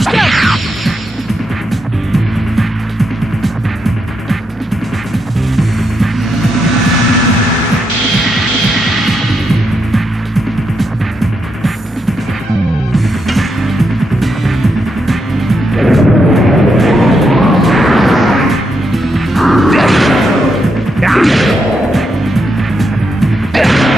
Stop!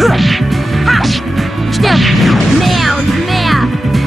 Stirb! Mehr und mehr!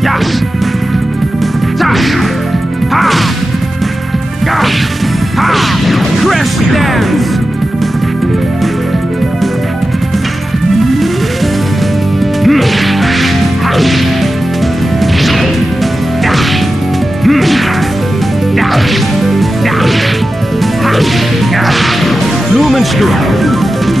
Blumenstuhl.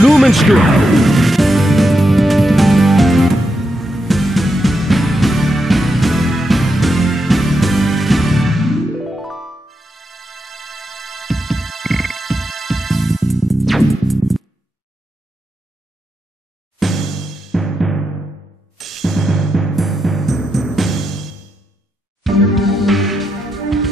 Blumenstuhl.